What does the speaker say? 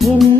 என்ன